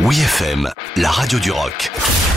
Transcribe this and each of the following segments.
Oui FM, la radio du rock.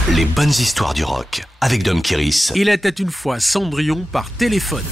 Les bonnes histoires du rock avec Dom Kiris. Il était une fois Cendrillon par téléphone.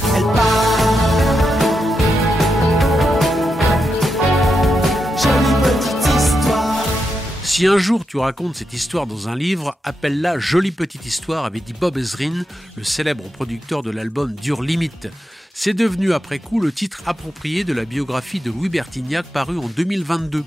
Si un jour tu racontes cette histoire dans un livre, appelle-la Jolie Petite Histoire, avait dit Bob Ezrin, le célèbre producteur de l'album Dure Limite. C'est devenu après coup le titre approprié de la biographie de Louis Bertignac paru en 2022.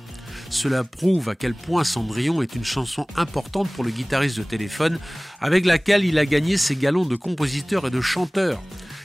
Cela prouve à quel point Cendrillon est une chanson importante pour le guitariste de téléphone, avec laquelle il a gagné ses galons de compositeur et de chanteur.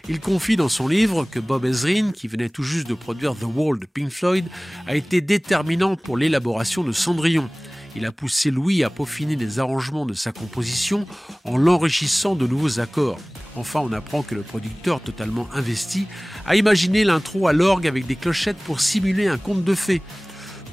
Il confie dans son livre que Bob Ezrin, qui venait tout juste de produire The Wall de Pink Floyd, a été déterminant pour l'élaboration de Cendrillon. Il a poussé Louis à peaufiner les arrangements de sa composition en l'enrichissant de nouveaux accords. Enfin, on apprend que le producteur, totalement investi, a imaginé l'intro à l'orgue avec des clochettes pour simuler un conte de fées.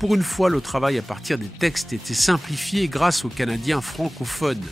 Pour une fois, le travail à partir des textes était simplifié grâce aux Canadiens francophones.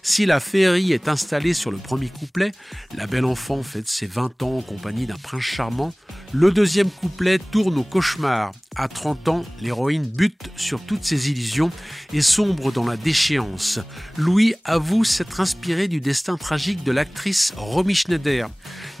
Si la féerie est installée sur le premier couplet, la belle enfant fête ses 20 ans en compagnie d'un prince charmant, le deuxième couplet tourne au cauchemar. À 30 ans, l'héroïne bute sur toutes ses illusions et sombre dans la déchéance. Louis avoue s'être inspiré du destin tragique de l'actrice Romy Schneider.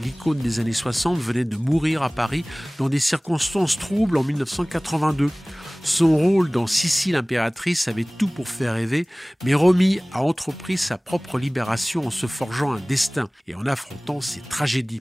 L'icône des années 60 venait de mourir à Paris dans des circonstances troubles en 1982. Son rôle dans Sissi l'impératrice avait tout pour faire rêver, mais Romy a entrepris sa propre libération en se forgeant un destin et en affrontant ses tragédies.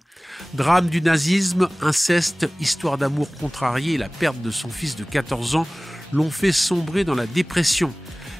Drame du nazisme, inceste, histoire d'amour contrarié et la perte de son fils de 14 ans l'ont fait sombrer dans la dépression.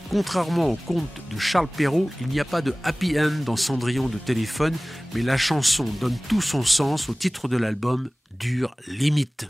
Contrairement au conte de Charles Perrault, il n'y a pas de happy end dans Cendrillon de téléphone, mais la chanson donne tout son sens au titre de l'album Dure Limite.